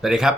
สวัสดีครับ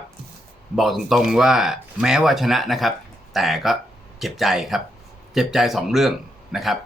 บอกตรงๆว่าแม้ว่าชนะนะครับ แต่ก็เจ็บใจครับ เจ็บใจสองเรื่องนะครับ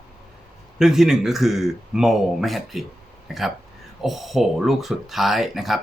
เรื่องที่หนึ่งก็คือโมไม่แฮตทริกนะครับ โอ้โห ลูกสุดท้ายนะครับ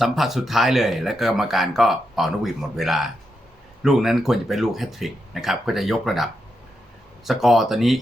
สัมผัสสุดท้ายเลย และกรรมการก็เป่านกหวีดหมดเวลา ลูกนั้นควรจะเป็นลูกแฮตทริกนะครับ ก็จะยกระดับ สกอร์ตอนนี้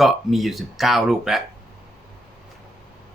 ก็มีอยู่ 19 ลูกแล้ว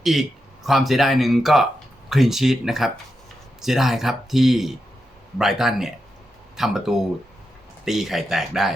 อีกความเสียดายหนึ่งก็คลีนชีตนะครับ เสียดายครับที่ไบรตันเนี่ยทำประตูตีไข่แตกได้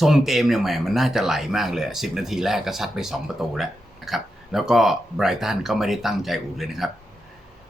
ทรงเกมเนี่ยแหมมันน่าจะไหลมากเลยสิบนาทีแรกก็ซัดไป 2 ประตูแล้วนะครับ แล้วก็ไบรตันก็ไม่ได้ตั้งใจอุดเลยนะครับ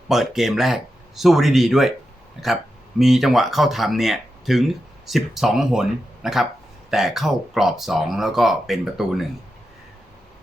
เปิดเกมแรกสู้ได้ดีด้วยนะครับ มีจังหวะเข้าทำเนี่ยถึง 12 หนนะครับ แต่เข้ากรอบ 2 แล้วก็เป็นประตูหนึ่ง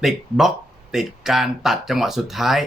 ติดบล็อกติดการตัดจังหวะสุดท้าย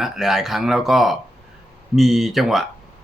นะหลายๆ ครั้งแล้วก็ มีจังหวะ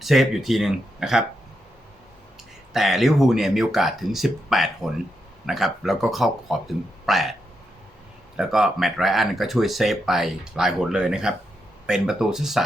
เซฟอยู่ทีหนึ่งนะครับ แต่ลิเวอร์พูลเนี่ยมีโอกาสถึง 18 หนนะครับ แล้วก็เข้าขอบถึง 8 แล้วก็แมตต์ไรอันก็ช่วยเซฟไปหลายหนเลยนะครับ เป็นประตูที่3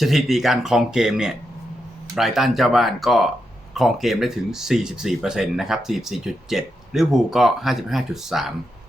สถิติการครองเกมเนี่ยไรตันเจ้าบ้านก็ครองเกมได้ถึง 44%นะครับ 44.7ลิเวอร์พูลก็ 55.3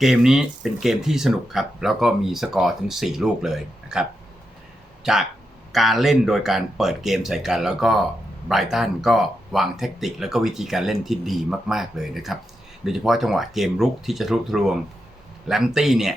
เกมนี้เป็นเกมที่สนุกครับ แล้วก็มีสกอร์ถึง 4 ลูกเลยนะครับ จากการเล่นโดยการเปิดเกมใส่กัน แล้วก็ไบรตันก็วางแทคติก แล้วก็วิธีการเล่นที่ดีมาก ๆเลยนะครับ โดยเฉพาะจังหวะเกมรุกที่จะทะลุทะลวงแลมตี้เนี่ย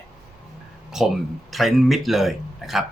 ข่มเทรนด์มิดเลยนะครับ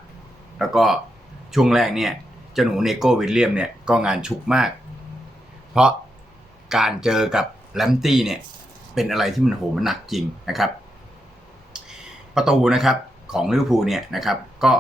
แล้วก็ช่วงแรกเนี่ยเจ้าหนูเนโก้วิลเลียมเนี่ยก็งานชุกมาก เพราะการเจอกับแลมตี้เนี่ย เป็นอะไรที่มันโหมันหนักจริงนะครับ ประตูนะครับของลิเวอร์พูลเนี่ยนะครับก็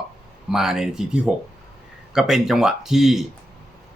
มาในนาทีที่ 6 ก็เป็นจังหวะที่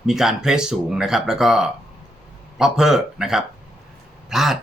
มีการเพรสสูงนะครับ แล้วก็พอปเพอร์นะครับ พลาด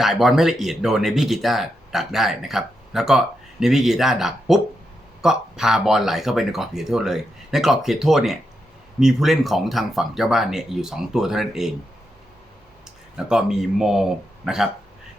จ่ายบอลไม่ละเอียดโดนเนบี้กีตาดักได้นะครับ แล้วก็เนบี้กีตาดักปุ๊บ ก็พาบอลไหลเข้าไปในกรอบเขตโทษเลย ในกรอบเขตโทษเนี่ยมีผู้เล่นของทางฝั่งเจ้าบ้านเนี่ยอยู่ 2 ตัวเท่านั้นเอง แล้วก็มีโมนะครับ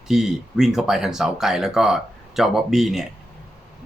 ที่วิ่งเข้าไปทางเสาไกล แล้วก็เจ้าบ๊อบบี้เนี่ย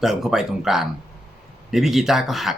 เติมเข้าไปตรงกลางเดวิกีตาร์ก็หัก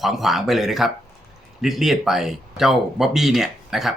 ขวางขวางๆไปเลยนะครับลิดเลียดไปเจ้าบ๊อบบี้เนี่ยนะครับ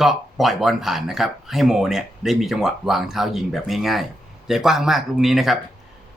ก็ปล่อยบอลผ่านนะครับ ให้โมเนี่ยได้มีจังหวะวางเท้ายิงแบบง่ายๆใจกว้างมากลูกนี้นะครับ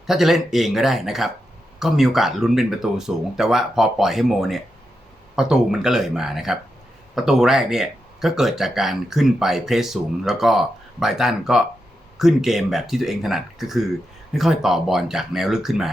ถ้าจะเล่นเองก็ได้นะครับ ก็มีโอกาสลุ้นเป็นประตูสูง แต่ว่าพอปล่อยให้โมเนี่ย ประตูมันก็เลยมานะครับ ประตูแรกเนี่ย ก็เกิดจากการขึ้นไปเพรสสูง แล้วก็ไบรตันก็ขึ้นเกมแบบที่ตัวเองถนัดก็คือค่อยๆต่อบอลจากแนวลึกขึ้นมา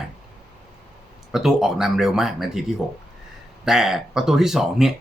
ประตูออกนำเร็วมากนาทีที่ 6 แต่ประตูที่2เนี่ย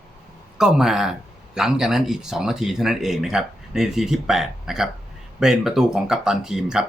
ก็มาหลังจากนั้นอีก 2 นาทีเท่านั้นเองนะครับ ในนาทีที่ 8 นะครับ เป็นประตูของกัปตันทีมครับ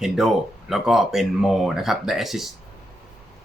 เฮนโดแล้วก็เป็นโมนะครับได้แอสซิส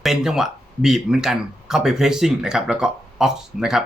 เป็นจังหวะบีบเหมือนกันเข้าไปเพรสซิ่งนะครับ แล้วก็ออกนะครับ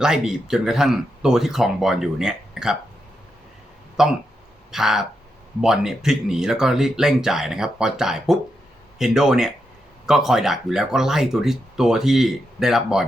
ไล่บีบจนกระทั่งตัวที่ครองบอลอยู่เนี่ยนะครับ ต้องพาบอลเนี่ยพลิกหนีแล้วก็เร่งจ่ายนะครับ พอจ่ายปุ๊บเฮนโดเนี่ยก็คอยดักอยู่แล้วก็ไล่ตัวที่ตัวที่ได้รับบอล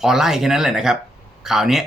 พอไล่แค่นั้นแหละนะครับคราวนี้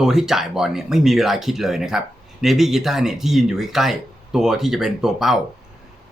ตัวที่จ่ายบอลเนี่ยไม่มีเวลาคิดเลยนะครับเนวี่กีตาเนี่ยที่ยืนอยู่ใกล้ๆตัวที่จะเป็นตัวเป้า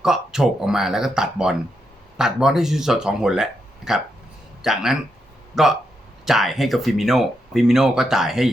ก็โฉกออกมาแล้วก็ตัดบอลตัดบอลได้ชุดสดสองหนแล้วนะครับ จากนั้นก็ จ่ายให้กับฟิมิโนฟิมิโนก็จ่ายให้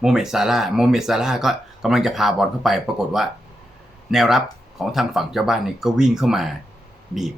โมเมดซาร่าโมเมดซาร่าก็กำลังจะพาบอลเข้าไปปรากฏว่า แนวรับของทางฝั่งเจ้าบ้านเนี่ยก็วิ่งเข้ามาบีบ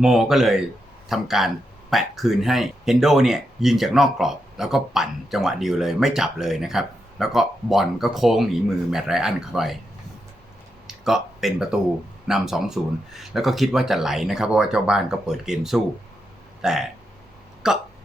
โมก็เลยทำการแปะคืนให้เฮนโดเนี่ยยิงจากนอกกรอบ แล้วก็ปั่นจังหวะเดียวเลยไม่จับเลยนะครับ แล้วก็บอลก็โค้งหนีมือแมตต์ไรอันเข้าไปก็เป็นประตูนำสองศูนย์แล้วก็คิดว่าจะไหลนะครับ เพราะว่าเจ้าบ้านก็เปิดเกมสู้ แต่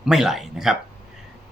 ไม่ไหลนะครับ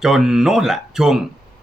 จนโน่นแหละช่วง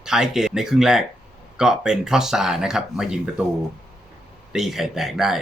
ท้ายเกมในครึ่งแรกก็เป็นทรอสซานะครับ มายิงประตู ตีไข่แตกได้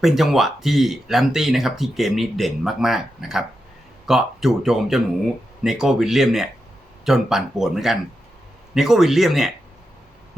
เป็นจังหวะที่แลมตี้นะครับ ที่เกมนี้เด่นมากๆนะครับ ก็จู่โจมเจ้าหนูเนโกวิลเลียมเนี่ย จนปั่นป่วนเหมือนกันเนโกวิลเลียมเนี่ย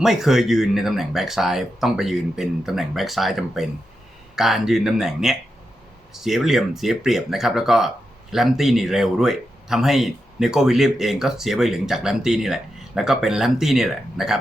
ไม่เคยยืนในตำแหน่งแบ็กซ้ายต้องไปยืนเป็นตำแหน่งแบ็กซ้ายจำเป็น การยืนตำแหน่งเนี้ยเสียเหลี่ยมเสียเปรียบนะครับ แล้วก็แลมตี้นี่เร็วด้วยทำให้ เนโกวิลเลียมเองก็เสียใบเหลืองจากแลมตี้นี่แหละ แล้วก็เป็นแลมตี้นี่แหละนะครับ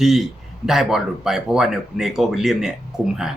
ที่ได้บอลหลุดไปเพราะว่าเนโกวิลเลียมเนี่ยคุมห่าง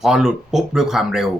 พอหลุดปุ๊บด้วยความเร็ว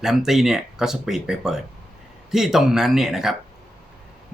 แลมตี้เนี่ยก็สปีดไปเปิด ที่ตรงนั้นเนี่ยนะครับ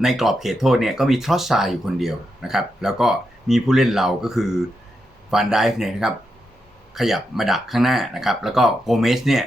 ในกรอบเขตโทษเนี่ยก็มีทรอสซาอยู่คนเดียวนะครับ แล้วก็มีผู้เล่นเราก็คือฟานไดฟ์เนี่ยนะครับ ขยับมาดักข้างหน้านะครับ แล้วก็โกเมสเนี่ย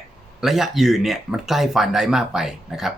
ระยะยืนเนี่ยมันใกล้ฟานไดฟ์มากไปนะครับ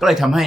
ก็เลยทำให้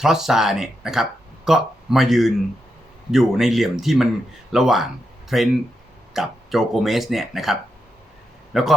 ทรอสซาเนี่ยนะครับ ก็มายืนอยู่ในเหลี่ยมที่มันระหว่างเทรนต์กับโจโกเมสเนี่ยนะครับ แล้วก็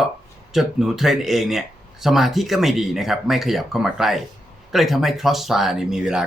จดหนูเทรนต์เองเนี่ยสมาธิก็ไม่ดีนะครับ ไม่ขยับเข้ามาใกล้ ก็เลยทำให้ทรอสซาเนี่ยมีเวลา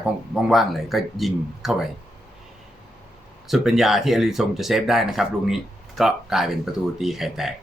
ว่างๆเลย ก็ยิงเข้าไป สุดปัญญาที่อลิซงจะเซฟได้นะครับลูกนี้ก็กลายเป็นประตูตีไข่แตก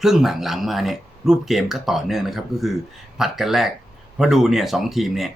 ครึ่งหลังหลังมาเนี่ยรูปเกมก็ต่อเนื่องนะครับ ก็คือผัดกันแรกเพราะดูเนี่ยสองทีมเนี่ย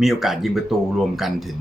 มีโอกาสยิงประตูรวมกันถึง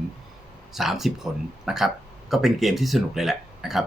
30 ผลนะครับ ก็เป็นเกมที่สนุกเลยแหละนะครับ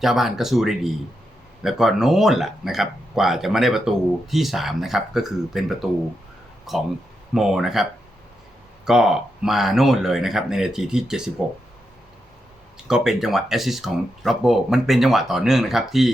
เจ้าบ้านก็สู้ได้ดี แล้วก็โน่นล่ะนะครับ กว่าจะมาได้ประตูที่3นะครับ ก็คือเป็นประตูของโมนะครับ ก็มาโน่นเลยนะครับ ในนาทีที่ 76ก็เป็นจังหวะแอสซิสของร็อบโบ มันเป็นจังหวะต่อเนื่องนะครับ ที่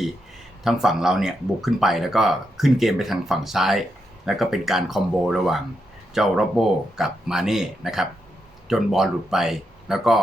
ทางฝั่งเราเนี่ยบุกขึ้นไปแล้วก็ขึ้นเกมไปทางฝั่งซ้าย แล้วก็เป็นการคอมโบระหว่าง เจ้าโรบโบกับมาเน่นะครับ จนบอลหลุดไป แล้วก็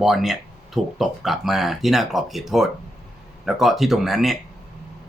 บอลเนี่ยถูกตบกลับมาที่หน้ากรอบเขตโทษ แล้วก็ที่ตรงนั้นเนี่ย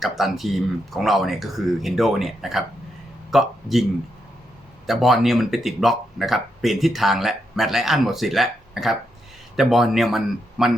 กัปตันทีมของเราเนี่ยก็คือเฮนโดเนี่ยนะครับ ก็ยิงแต่บอลเนี่ยมันไปติดบล็อกนะครับ เปลี่ยนทิศทางและแมตต์ไลอันหมดสิทธิ์แล้วนะครับ แต่บอลเนี่ยมันมัน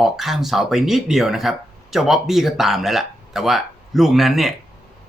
ออกข้างเสาไปนิดเดียวนะครับ เจ้าบ๊อบบี้ก็ตามแล้วล่ะ แต่ว่าลูกนั้นเนี่ย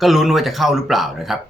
ก็ลุ้นว่าจะเข้าหรือเปล่านะครับ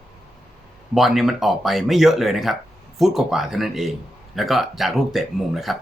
บอลเนี่ยมันออกไปไม่เยอะเลยนะครับ ฟุตกว่าๆเท่านั้นเอง แล้วก็จากลูกเตะมุมนะครับ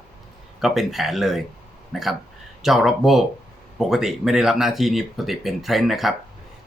ก็เป็นแผนเลยนะครับ เจ้าร็อบโบปกติไม่ได้รับหน้าที่นี้ปกติเป็นเทรนด์นะครับ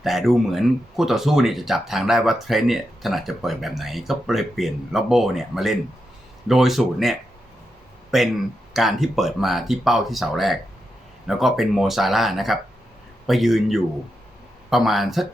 แต่ดูเหมือนคู่ต่อสู้เนี่ยจะจับทางได้ว่าเทรนด์เนี่ยถนัดจะเปิดแบบไหน ก็เลยเปลี่ยนร็อบโบเนี่ยมาเล่น โดยสูตรเนี่ยเป็นการที่เปิดมาที่เป้าที่เสาแรก แล้วก็เป็นโมซาร่านะครับไปยืนอยู่ประมาณสัก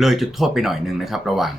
เลยจุดโทษไปหน่อยหนึ่งนะครับ ระหว่าง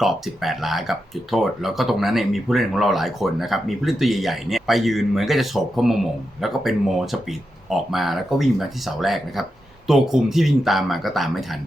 กรอบ 18หลานกับจุดโทษ แล้วก็ตรงนั้นเนี่ยมีผู้เล่นของเราหลายคนนะครับ มีผู้เล่นตัวใหญ่ๆเนี่ยไปยืนเหมือนก็จะโฉบเข้ามาโมง แล้วก็เป็นโมสปีดออกมาแล้วก็วิ่งมาที่เสาแรกนะครับ ตัวคุมที่วิ่งตามมาก็ตามไม่ทัน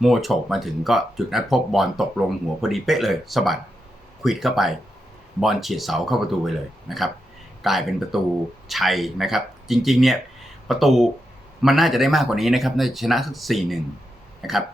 โมโฉบมาถึงก็จุดนัดพบบอลตกลงหัวพอดีเป๊ะเลยสะบัดควิดเข้าไป บอลเฉียดเสาเข้าประตูไปเลยนะครับกลายเป็นประตูชัยนะครับ จริงๆเนี่ยประตูมันน่าจะได้มากกว่านี้นะครับน่าจะชนะสักสี่หนึ่งนะครับ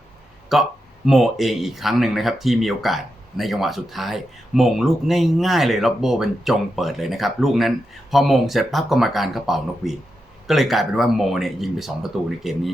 ก็ โมเองอีกครั้งหนึ่งนะครับที่มีโอกาสในจังหวะสุดท้ายมงลูกง่ายๆเลยล็อบโบเป็นจงเปิดเลยนะครับลูกนั้นพอมงเสร็จปั๊บกรรมการก็เป่านกหวีดก็เลยกลายเป็นว่าโมเนี่ยยิงไป 2 ประตูในเกมนี้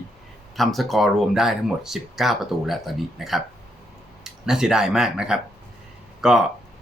ทำสกอร์รวมได้ทั้งหมด 19 ประตูแล้วตอนนี้นะครับน่าเสียดายมากนะครับ ก็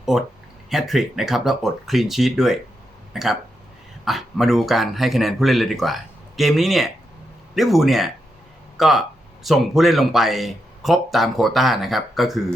อดแฮตทริกนะครับแล้วอดคลีนชีตด้วยนะครับอะมาดูการให้คะแนนผู้เล่นเลยดีกว่า เกมนี้เนี่ยลิเวอร์พูลเนี่ยก็ส่งผู้เล่นลงไป ครบตามโคต้านะครับก็คือ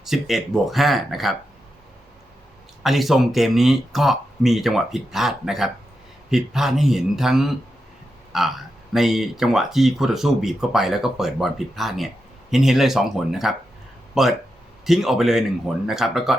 11 บวก 5 นะครับอาริซงเกมนี้ก็มีจังหวะผิดพลาดนะครับ ผิดพลาดให้เห็นทั้งในจังหวะที่คู่ต่อสู้บีบเข้าไปแล้วก็เปิดบอลผิดพลาดเนี่ยเห็นเห็นเลย 2 หนนะครับ เปิดทิ้งออกไปเลย 1 หนนะครับ แล้วก็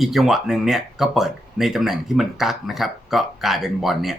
อีกจังหวะหนึ่งเนี่ยก็เปิดในตำแหน่งที่มันกักนะครับ ก็กลายเป็นบอลเนี่ย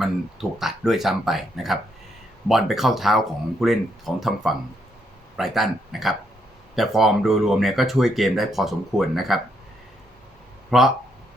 มันถูกตัดด้วยซ้ำไปนะครับ บอลไปเข้าเท้าของผู้เล่นของทางฝั่ง ไบรตันนะครับ แต่ฟอร์มโดยรวมเนี่ยก็ช่วยเกมได้พอสมควรนะครับ เพราะ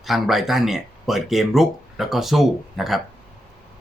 ทางไบรตันเนี่ยเปิดเกมรุกแล้วก็สู้นะครับ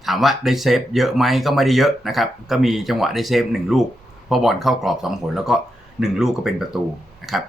ถามว่าได้เซฟเยอะไหมก็ไม่ได้เยอะนะครับ ก็มีจังหวะได้เซฟหนึ่งลูกพราะบอลเข้ากรอบสองผลแล้วก็หนึ่งลูกก็เป็นประตูนะครับ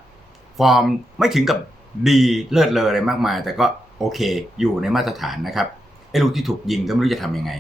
ฟอร์มไม่ถึงกับดีเลิศเลออะไรมากมาย แต่ก็โอเคอยู่ในมาตรฐานนะครับไอ้ลูกที่ถูกยิงก็ไม่รู้จะทำยังไง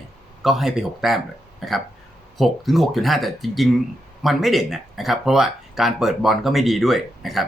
ก็ให้ไป 6 แต้มเลยนะครับ6ถึง6.5แต่จริง ๆ มันไม่เด่นนะครับ เพราะว่าการเปิดบอลก็ไม่ดีด้วยนะครับ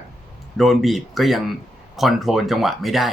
โดนบีบก็ยังคอนโทรลจังหวะไม่ได้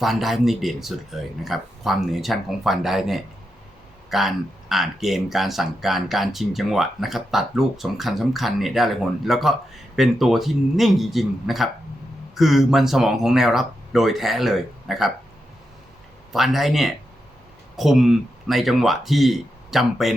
ฟันได้นี่เด่นสุดเลยนะครับ ความเหนือชั้นของฟันได้เนี่ยการอ่านเกมการสั่งการการชิงจังหวะนะครับ ตัดลูกสำคัญสำคัญเนี่ยได้เลยผลแล้วก็เป็นตัวที่นิ่งจริง ๆนะครับ คือมันสมองของแนวรับโดยแท้เลยนะครับฟันได้เนี่ยคุมในจังหวะที่จำเป็น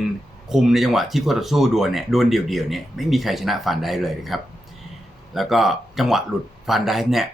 คุมในจังหวะที่คู่ต่อสู้ดวลเนี่ยดวลเดี่ยวๆเนี่ยไม่มีใครชนะฟันได้เลยนะครับ แล้วก็จังหวะหลุดฟันได้เนี่ย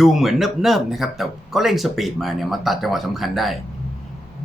ดูเหมือนเนิบๆนะครับ แต่ก็เร่งสปีดมาเนี่ยมาตัดจังหวะสำคัญได้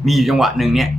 มีอยู่จังหวะหนึ่งเนี่ย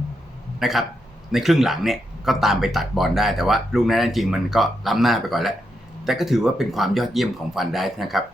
นะครับ ในครึ่งหลังเนี่ยก็ตามไปตัดบอลได้แต่ว่าลูกนั้นจริงมันก็ล้ำหน้าไปก่อนแล้วแต่ก็ถือว่าเป็นความยอดเยี่ยมของฟันได้นะครับ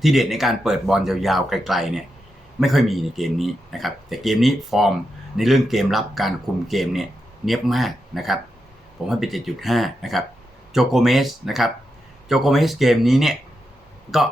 ที่เด็ดในการเปิดบอลยาวๆไกลๆเนี่ย ไม่ค่อยมีในเกมนี้นะครับ แต่เกมนี้ฟอร์มในเรื่องเกมรับการคุมเกมเนี่ย เนียบมากนะครับ ผมให้เป็น7.5 นะครับ โจโกเมสนะครับ โจโกเมสเกมนี้เนี่ยก็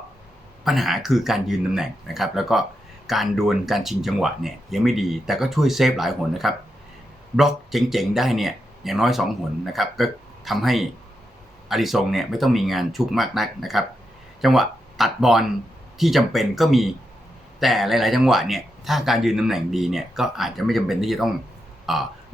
ปัญหาคือการยืนตำแหน่งนะครับ แล้วก็การดวลการชิงจังหวะเนี่ยยังไม่ดี แต่ก็ช่วยเซฟหลายหนนะครับ บล็อกเจ๋งๆได้เนี่ยอย่างน้อย 2 หนนะครับ ก็ทำให้อาริซงเนี่ยไม่ต้องมีงานชุกมากนักนะครับ จังหวะตัดบอลที่จำเป็นก็มีแต่หลาย ๆ จังหวะเนี่ยถ้าการยืนตำแหน่งดีเนี่ยก็อาจจะไม่จำเป็นที่จะต้อง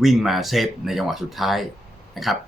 วิ่งมาเซฟในจังหวะสุดท้ายนะครับ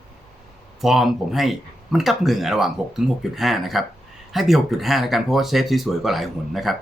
ฟอร์มผมให้มันกับเหงื่อระหว่าง 6 ถึง 6.5 นะครับ ให้ไป 6.5 แล้วกันเพราะว่าเซฟที่สวยก็หลายหนนะครับ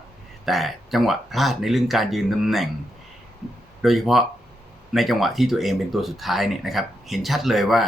แต่จังหวะพลาดในเรื่องการยืนตำแหน่ง โดยเฉพาะในจังหวะที่ตัวเองเป็นตัวสุดท้ายเนี่ยนะครับ เห็นชัดเลยว่า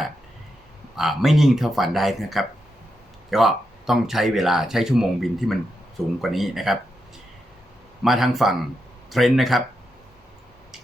ไม่นิ่งเท่าฝันได้นะครับแล้วก็ต้องใช้เวลาใช้ชั่วโมงบินที่มันสูงกว่านี้นะครับ มาทางฝั่งเทรนด์นะครับ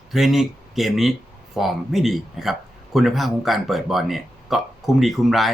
เทรนด์นี่เกมนี้ ฟอร์มไม่ดีนะครับ คุณภาพของการเปิดบอลเนี่ยก็คุ้มดีคุ้มร้าย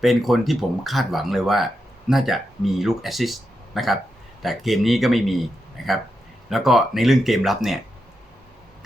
เป็นคนที่ผมคาดหวังเลยว่า น่าจะมีลูกแอสซิสต์นะครับแต่เกมนี้ก็ไม่มีนะครับแล้วก็ในเรื่องเกมรับเนี่ย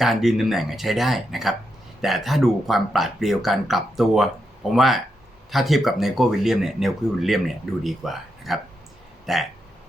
การยืนตำแหน่งใช้ได้นะครับ แต่ถ้าดูความปราดเปรียวการกลับตัว ผมว่าถ้าเทียบกับเนโกวิลเลียมเนี่ยเนโกวิลเลียมเนี่ยดูดีกว่านะครับแต่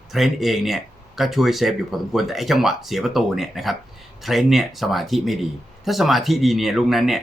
เทรนต์เองเนี่ยก็ช่วยเซฟอยู่พอสมควรแต่ไอ้จังหวะเสียประตูเนี่ยนะครับเทรนต์เนี่ยสมาธิไม่ดี ถ้าสมาธิดีเนี่ยลูกนั้นเนี่ย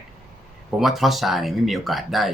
ผมว่าทรอสซาเนี่ยไม่มีโอกาสได้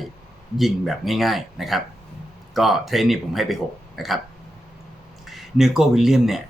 ยิงแบบง่ายๆนะครับ ก็เทรนนี่ผมให้ไป 6 นะครับเนโกวิลเลียมเนี่ย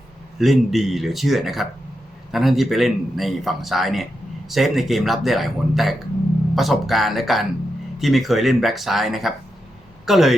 เล่นดีเหลือเชื่อนะครับทั้งที่ไปเล่นในฝั่งซ้ายเนี่ยเซฟในเกมรับได้หลายหนแต่ประสบการณ์และการที่ไม่เคยเล่นแบ็กซ้ายนะครับ ก็เลย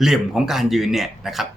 เหลี่ยมของการยืนเนี่ยนะครับ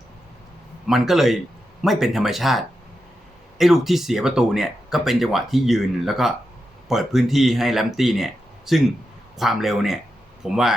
มันก็เลยไม่เป็นธรรมชาติไอ้ลูกที่เสียประตูเนี่ยก็เป็นจังหวะที่ยืนแล้วก็ เปิดพื้นที่ให้แลมตี้เนี่ย ซึ่งความเร็วเนี่ย ผมว่า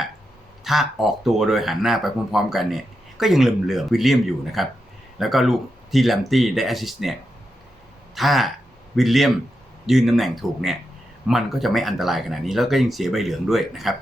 ถ้าออกตัวโดยหันหน้าไปพร้อมๆ กันเนี่ย ก็ยังเหลื่อมๆวิลเลียมอยู่นะครับ แล้วก็ลูกที่แลมตี้ได้แอสซิสต์เนี่ย ถ้าวิลเลียมยืนตำแหน่งถูกเนี่ย มันก็จะไม่อันตรายขนาดนี้ แล้วก็ยังเสียใบเหลืองด้วยนะครับ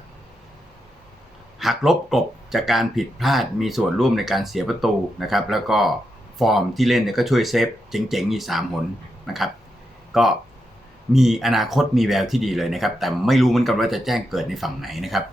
หักลบกลบจากการผิดพลาดมีส่วนร่วมในการเสียประตูนะครับ แล้วก็ฟอร์มที่เล่นเนี่ยก็ช่วยเซฟเจ๋งๆอีกสามหนนะครับ ก็ มีอนาคตมีแววที่ดีเลยนะครับ แต่ไม่รู้เหมือนกันว่าจะแจ้งเกิดในฝั่งไหนนะครับ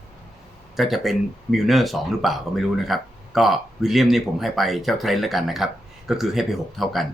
ก็จะเป็นมิลเนอร์สองหรือเปล่าก็ไม่รู้นะครับ ก็วิลเลียมนี่ผมให้ไปเจ้าเทรนด์แล้วกันนะครับ ก็คือให้ไป 6 เท่ากัน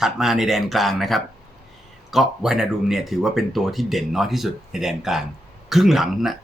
ถัดมาในแดนกลางนะครับ ก็วานาดูมเนี่ยถือว่าเป็นตัวที่เด่นน้อยที่สุดในแดนกลาง ครึ่งหลังนะ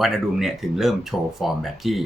วานาดูมเนี่ยถึงเริ่มโชว์ฟอร์มแบบที่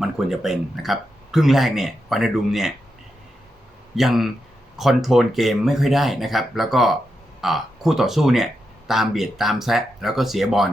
มันควรจะเป็นนะครับ ครึ่งแรกเนี่ยวานาดูมเนี่ยยังคอนโทรลเกมไม่ค่อยได้นะครับ แล้วก็ คู่ต่อสู้เนี่ยตามเบียดตามแซะแล้วก็เสียบอล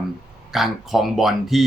กลางคลองบอลที่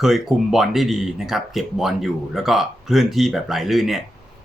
เคยคุมบอลได้ดีนะครับ เก็บบอลอยู่ แล้วก็เคลื่อนที่แบบไหลลื่นเนี่ย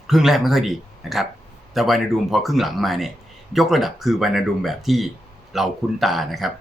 ครึ่งแรกไม่ค่อยดีนะครับ แต่วานาดูมพอครึ่งหลังมาเนี่ยยกระดับคือวานาดูมแบบที่เราคุ้นตานะครับ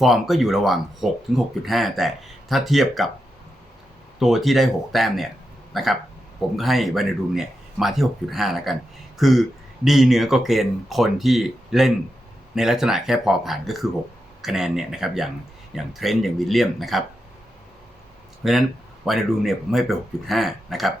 ฟอร์มก็อยู่ระหว่าง 6 ถึง 6.5 แต่ถ้าเทียบกับตัวที่ได้ 6 แต้มเนี่ยนะครับ ผมก็ให้วานาดูมเนี่ยมาที่ 6.5 แล้วกัน คือดีเหนือกว่าเกณฑ์คนที่เล่น ในลักษณะแค่พอผ่านก็คือ 6 คะแนนเนี่ยนะครับอย่างอย่างเทรนด์อย่างวิลเลียมนะครับ เพราะฉะนั้นวานาดูมเนี่ยผมให้ไป 6.5 นะครับ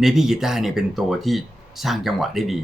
ในพี่กีตาร์เนี่ยเป็นตัวที่สร้างจังหวะได้ดี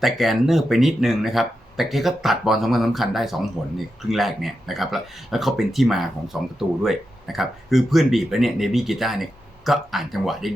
แต่แกนเนอร์ไปนิดนึงนะครับ แต่แกก็ตัดบอลสำคัญสำคัญได้ 2 หนในครึ่งแรกเนี่ยนะครับแล้วแล้วเขาเป็นที่มาของ 2 ประตูด้วยนะครับคือเพื่อนบีบแล้วเนี่ยเนบี้กีตาร์เนี่ยก็อ่านจังหวะได้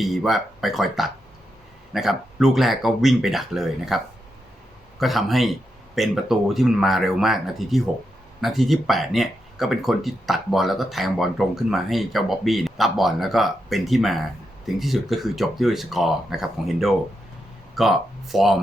ดีว่าไปคอยตัดนะครับ ลูกแรกก็วิ่งไปดักเลยนะครับ ก็ทำให้ เป็นประตูที่มันมาเร็วมากนาทีที่ 6 นาทีที่ 8 เนี่ยก็เป็นคนที่ตัดบอลแล้วก็แทงบอลตรงขึ้นมาให้เจ้าบ๊อบบี้รับบอลแล้วก็เป็นที่มาถึงที่สุดก็คือจบด้วยสกอร์นะครับของเฮนโดก็ฟอร์ม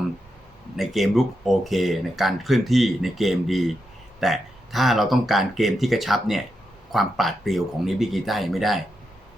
ในเกมรุกโอเค ในการเคลื่อนที่ในเกมดี แต่ถ้าเราต้องการเกมที่กระชับเนี่ยความปราดเปรียวของนิบิกิต้ายังไม่ได้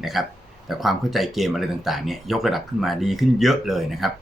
นะครับแต่ความเข้าใจเกมอะไรต่างๆเนี่ยยกระดับขึ้นมาดีขึ้นเยอะเลยนะครับ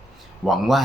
หวังว่า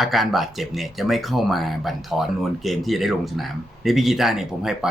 อาการบาดเจ็บเนี่ยจะไม่เข้ามาบั่นทอนจำนวนเกมที่จะได้ลงสนามนิบิกิต้าเนี่ยผมให้ไป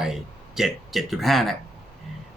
7 7.5 นะ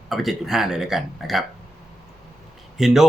เอาไป 7.5 เลยแล้วกันนะครับเฮนโด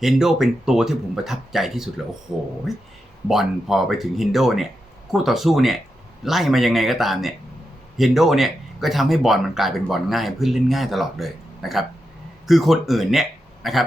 เฮนโดเป็นตัวที่ผมประทับใจที่สุดเลยโอ้โห บอลพอไปถึงเฮนโดเนี่ยคู่ต่อสู้เนี่ยไล่มายังไงก็ตามเนี่ยเฮนโดเนี่ยก็ทำให้บอลมันกลายเป็นบอลง่ายเพื่อนเล่นง่ายตลอดเลยนะครับ คือคนอื่นเนี่ยนะครับ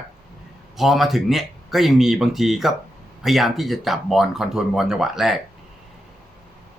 พอมาถึงเนี่ยก็ยังมีบางทีก็ พยายามที่จะจับบอลคอนโทรลบอลจังหวะแรก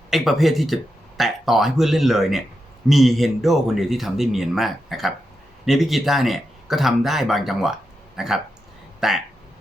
ไอ้ประเภทที่จะแตะต่อให้เพื่อนเล่นเลยเนี่ย มีเฮนโดคนเดียวที่ทำได้เนียนมากนะครับเนบิกิต้าเนี่ยก็ทำได้บางจังหวะนะครับ แต่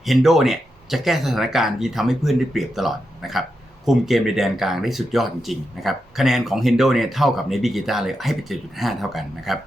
เฮนโดเนี่ยจะแก้สถานการณ์ที่ทำให้เพื่อนได้เปรียบตลอดนะครับคุมเกมในแดนกลางได้สุดยอดจริงๆนะครับคะแนนของเฮนโดเนี่ยเท่ากับเนบิกิต้าเลยให้ไป7.5 เท่ากันนะครับ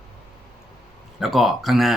แล้วก็ข้างหน้า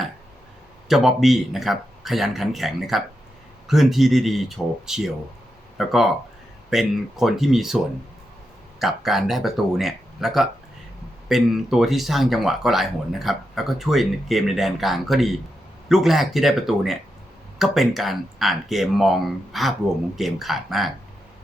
เจ้าบ๊อบบี้นะครับขยันขันแข็งนะครับ เคลื่อนที่ได้ดีโฉบเฉี่ยว แล้วก็เป็นคนที่มีส่วนกับการได้ประตูเนี่ยแล้วก็เป็นตัวที่สร้างจังหวะก็หลายหนนะครับ แล้วก็ช่วยเกมในแดนกลางก็ดี ลูกแรกที่ได้ประตูเนี่ยก็เป็นการอ่านเกมมองภาพรวมของเกมขาดมาก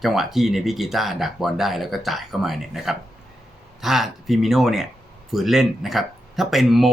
จังหวะที่เนบิกิต้าดักบอลได้แล้วก็จ่ายเข้ามาเนี่ยนะครับถ้าฟิมิโน่เนี่ยฝืนเล่นนะครับ ถ้าเป็นโม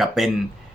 กับเป็น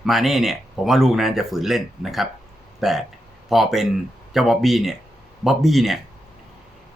มาเน่เนี่ยผมว่าลูกนั้นจะฝืนเล่นนะครับ แต่ พอเป็นเจ้าบ๊อบบี้เนี่ยบ๊อบบี้เนี่ย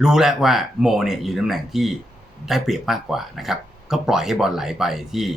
รู้แล้วว่าโมเนี่ยอยู่ตำแหน่งที่ได้เปรียบมากกว่านะครับ ก็ปล่อยให้บอลไหลไปที่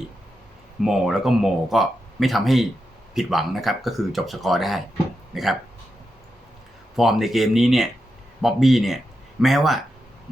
โม แล้วก็โมก็ไม่ทำให้ผิดหวังนะครับ ก็คือจบสกอร์ได้นะครับ ฟอร์มในเกมนี้เนี่ยบ๊อบบี้เนี่ยแม้ว่า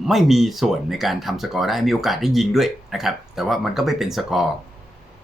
ไม่มีส่วนในการทำสกอร์ได้มีโอกาสได้ยิงด้วยนะครับ แต่ว่ามันก็ไม่เป็นสกอร์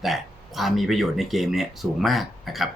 แต่ความมีประโยชน์ในเกมเนี่ยสูงมากนะครับ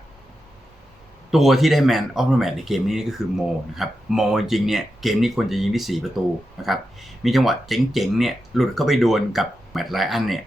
ตัวที่ได้แมนออฟเดอะแมตในเกมนี้ก็คือโมนะครับโมจริงเนี่ยเกมนี้ควรจะยิงที่ 4 ประตูนะครับมีจังหวะเจ๋งๆเนี่ยหลุดเข้าไปโดนกับแมตต์ไรอันเนี่ย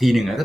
ทีหนึ่งแล้วก็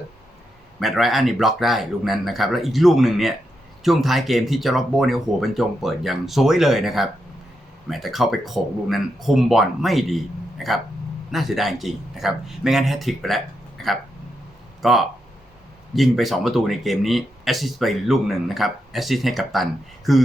แมตต์ไรอันนี่บล็อกได้ลูกนั้นนะครับแล้วอีกลูกหนึ่งเนี่ยช่วงท้ายเกมที่เจาล็อบโบเนี่ยโอ้โหบรรจงเปิดอย่างสวยเลยนะครับแม้แต่เข้าไปโขกลูกนั้นคุมบอลไม่ดีนะครับน่าเสียดายจริงนะครับไม่งั้นแฮตทริกไปแล้วนะครับก็ ยิงไป 2 ประตูในเกมนี้แอสซิสต์ไปลูกหนึ่งนะครับแอสซิสต์ให้กับตัน คือ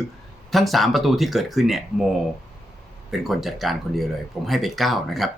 ทั้ง 3 ประตูที่เกิดขึ้นเนี่ยโมเป็นคนจัดการคนเดียวเลย ผมให้ไป 9 นะครับ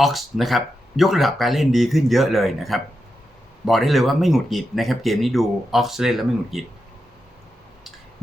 ออกซ์นะครับ ยกระดับการเล่นดีขึ้นเยอะเลยนะครับ บอกได้เลยว่าไม่หงุดหงิดนะครับ เกมนี้ดูออกซ์เล่นแล้วไม่หงุดหงิด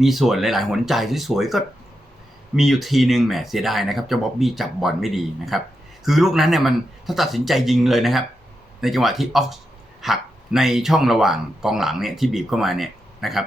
มีส่วนหลาย ๆ หนใจที่สวยๆก็มีอยู่ทีนึงแหมเสียดายนะครับเจ้าบ๊อบบี้จับบอลไม่ดีนะครับ คือลูกนั้นเนี่ยมันถ้าตัดสินใจยิงเลยนะครับ ในจังหวะที่ออกซ์ หักในช่องระหว่างกองหลังเนี่ยที่บีบเข้ามาเนี่ยนะครับ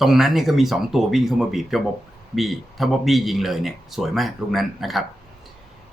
ตรงนั้นเนี่ยก็มี 2 ตัววิ่งเข้ามาบีบเจ้าบ๊อบบี้ถ้าบ๊อบบี้ยิงเลยเนี่ยสวยมากลูกนั้นนะครับ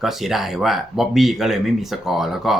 ก็เสียดายว่าบ๊อบบี้ก็เลยไม่มีสกอร์แล้วก็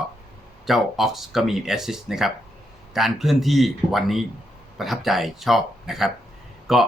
เจ้าออกซ์ก็มีแอสซิสต์นะครับ การเคลื่อนที่วันนี้ประทับใจชอบนะครับ ก็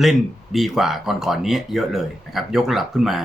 เล่นดีกว่าก่อนๆนนี้เยอะเลยนะครับ ยกระดับขึ้นมา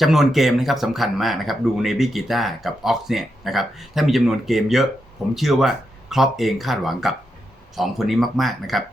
จำนวนเกมนะครับสำคัญมากนะครับ ดูเนบี้กีตากับออกซ์เนี่ยนะครับ ถ้ามีจำนวนเกมเยอะผมเชื่อว่า รอปเองคาดหวังกับ 2 คนนี้มาก ๆนะครับ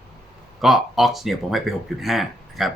ก็ออกซ์เนี่ยผมให้ไป 6.5 นะครับ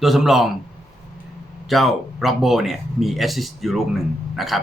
ตัวสำรองเจ้าร็อบโบเนี่ยมีแอสซิสต์อยู่ลูกหนึ่งนะครับ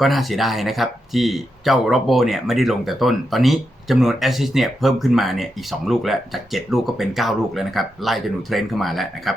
ก็น่าเสียดายนะครับที่เจ้าร็อบโบเนี่ยไม่ได้ลงแต่ต้น ตอนนี้จำนวนแอสซิสต์เนี่ยเพิ่มขึ้นมาเนี่ยอีก 2 ลูกแล้วจาก 7 ลูกก็เป็น 9 ลูกแล้วนะครับ ไล่จนหนูเทรนเข้ามาแล้วนะครับ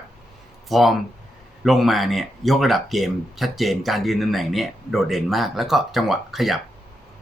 ฟอร์มลงมาเนี่ยยกระดับเกมชัดเจนการยืนตำแหน่งเนี่ยโดดเด่นมาก แล้วก็จังหวะขยับ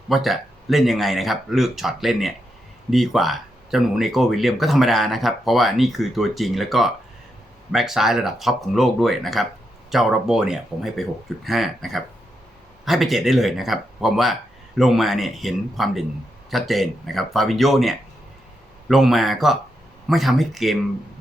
ว่าจะ เล่นยังไงนะครับ เลือกช็อตเล่นเนี่ยดีกว่าเจ้าหนูเนโกวิลเลียมก็ธรรมดานะครับ เพราะว่านี่คือตัวจริงแล้วก็แบ็กซ้ายระดับท็อปของโลกด้วยนะครับ เจ้าโรบโบเนี่ยผมให้ไป 6.5 นะครับ ให้ไป7ได้เลยนะครับผมว่าลงมาเนี่ยเห็นความเด่นชัดเจนนะครับฟาบินโยเนี่ยลงมาก็ไม่ทำให้เกม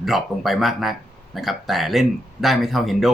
ดรอปลงไปมากนักนะครับ แต่เล่นได้ไม่เท่าเฮนโด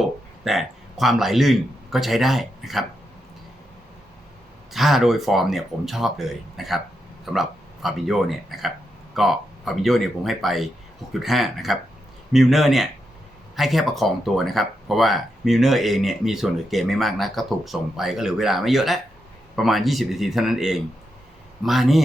แต่ความไหลลื่นก็ใช้ได้นะครับ ถ้าโดยฟอร์มเนี่ยผมชอบเลยนะครับสำหรับฟาบินโยเนี่ยนะครับก็ฟาบินโยเนี่ยผมให้ไป 6.5 นะครับมิลเนอร์เนี่ยให้แค่ประคองตัวนะครับ เพราะว่ามิลเนอร์เองเนี่ยมีส่วนในเกมไม่มากนะก็ถูกส่งไปก็เหลือเวลาไม่เยอะแล้ว ประมาณ 20 นาทีเท่านั้นเอง มานี่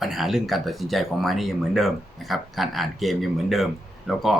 ปัญหาเรื่องการตัดสินใจของมานี่ยังเหมือนเดิมนะครับการอ่านเกมยังเหมือนเดิม แล้วก็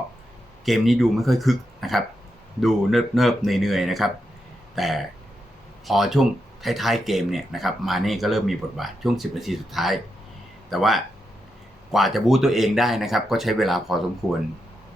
เกมนี้ดูไม่ค่อยคึกนะครับ ดูเนิบเนิบๆเหนื่อยๆนะครับ แต่พอช่วง ท้ายๆเกมเนี่ยนะครับมาเนี่ก็เริ่มมีบทบาทช่วง 10 นาทีสุดท้าย แต่ว่ากว่าจะบูตตัวเองได้นะครับ ก็ใช้เวลาพอสมควร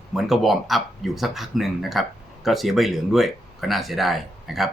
เหมือนกับวอร์มอัพอยู่สักพักหนึ่งนะครับ ก็เสียใบเหลืองด้วยก็น่าเสียดายนะครับ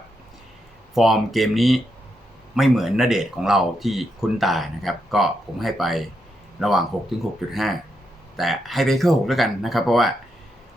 ฟอร์มเกมนี้ไม่เหมือนนเดชของเราที่คุ้นตานะครับ ก็ผมให้ไประหว่าง 6 ถึง 6.5 แต่ให้ไปแค่6แล้วกันนะครับ เพราะว่า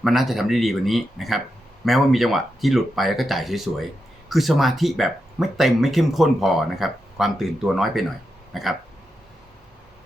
มันน่าจะทำได้ดีกว่านี้นะครับ แม้ว่ามีจังหวะที่หลุดไปแล้วก็จ่ายสวยๆ คือสมาธิแบบไม่เต็มไม่เข้มข้นพอนะครับ ความตื่นตัวน้อยไปหน่อยนะครับ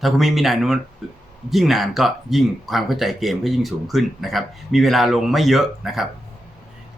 ถ้าคุณมีมีนายนุยิ่งนานก็ยิ่งความเข้าใจเกมก็ยิ่งสูงขึ้นนะครับ มีเวลาลงไม่เยอะนะครับ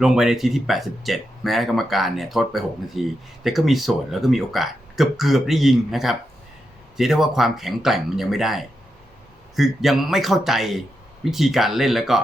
ลงไปในทีที่ 87 แม้กรรมการเนี่ยทดไป 6 นาที แต่ก็มีส่วนแล้วก็มีโอกาส เกือบเกือบได้ยิงนะครับเสียได้ว่าความแข็งแกร่งมันยังไม่ได้ คือยังไม่เข้าใจวิธีการเล่นแล้วก็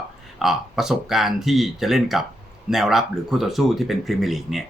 ประสบการณ์ที่จะเล่นกับแนวรับหรือคู่ต่อสู้ที่เป็นพรีเมียร์ลีกเนี่ย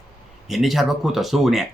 เห็นได้ชัดว่าคู่ต่อสู้เนี่ย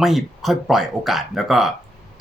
ไม่ค่อยปล่อยโอกาส แล้วก็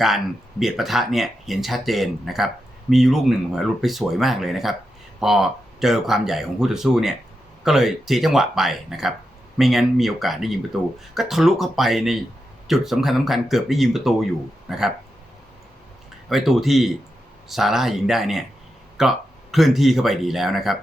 การเบียดปะทะเนี่ยเห็นชัดเจนนะครับ มีลูกหนึ่งหัวหลุดไปสวยมากเลยนะครับ พอเจอความใหญ่ของคู่ต่อสู้เนี่ยก็เลยเสียจังหวะไปนะครับ ไม่งั้นมีโอกาสได้ยิงประตู ก็ทะลุเข้าไปในจุดสำคัญสำคัญเกือบได้ยิงประตูอยู่นะครับประตูที่ซาร่ายิงได้เนี่ยก็เคลื่อนที่เข้าไปดีแล้วนะครับ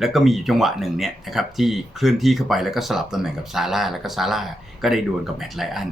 แล้วก็มีอยู่จังหวะหนึ่งเนี่ยนะครับที่เคลื่อนที่เข้าไปแล้วก็สลับตำแหน่งกับซาร่าแล้วก็ซาร่าก็ได้ดวลกับแมตต์ไลอัน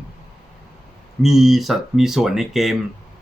มีสมีส่วนในเกม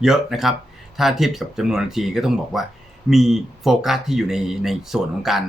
เยอะนะครับ ถ้าเทียบกับจำนวนนาทีก็ต้องบอกว่ามีโฟกัสที่อยู่ในในส่วนของการ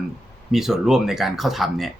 มีส่วนร่วมในการเข้าทำเนี่ย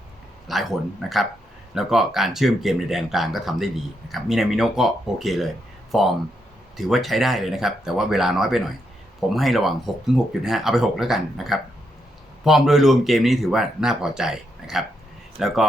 หลายหนนะครับ แล้วก็การเชื่อมเกมในแดนกลางก็ทำได้ดีนะครับมินามิโนก็โอเคเลย ฟอร์มถือว่าใช้ได้เลยนะครับ แต่ว่าเวลาน้อยไปหน่อย ผมให้ระหว่าง6ถึง6.5 เอาไป 6 แล้วกันนะครับ ฟอร์มโดยรวมเกมนี้ถือว่าน่าพอใจนะครับ แล้วก็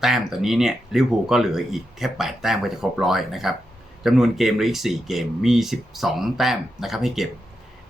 แต้มตอนนี้เนี่ยลิเวอร์พูลก็เหลืออีกแค่ 8 แต้มก็จะครบร้อยนะครับจำนวนเกมเหลืออีก 4 เกมมี 12 แต้มนะครับให้เก็บ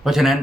เพราะฉะนั้น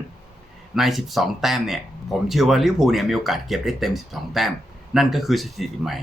ใน 12 แต้มเนี่ยผมเชื่อว่าลิเวอร์พูลเนี่ยมีโอกาสเก็บได้เต็ม 12 แต้ม นั่นก็คือสถิติใหม่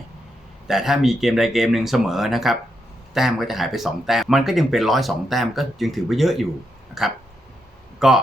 แต่ถ้ามีเกมใดเกมหนึ่งเสมอนะครับแต้มก็จะหายไป 2 แต้ม มันก็ยังเป็น102แต้มก็ยังถือว่าเยอะอยู่นะครับ ก็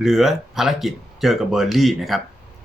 เหลือภารกิจ เจอกับเบอร์ลี่นะครับ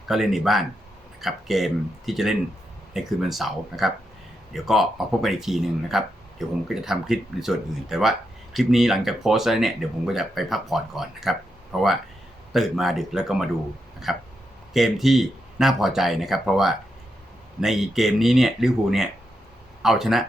ก็เล่นในบ้านนะครับเกมที่จะเล่นในคืนวันเสาร์นะครับ เดี๋ยวก็มาพบกันอีกทีหนึ่งนะครับ เดี๋ยวผมก็จะทำคลิปในส่วนอื่น แต่ว่าคลิปนี้หลังจากโพสต์แล้วเนี่ยเดี๋ยวผมก็จะไปพักผ่อนก่อนนะครับ เพราะว่าตื่นมาดึกแล้วก็มาดูนะครับเกมที่น่าพอใจนะครับ เพราะว่าในเกมนี้เนี่ยลิเวอร์พูลเนี่ยเอาชนะ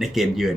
ในเกมเยือน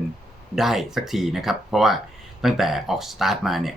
ได้สักทีนะครับ เพราะว่าตั้งแต่ออกสตาร์ทมาเนี่ย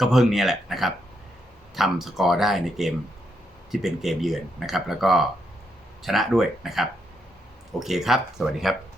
ก็เพิ่งนี้แหละนะครับ ทำสกอร์ได้ในเกมที่เป็นเกมเยือนนะครับ แล้วก็ชนะด้วยนะครับ โอเคครับ สวัสดีครับ